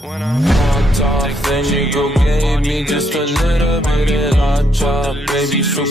When I walked off, then you go gave me just a little bit of hot chop, baby. So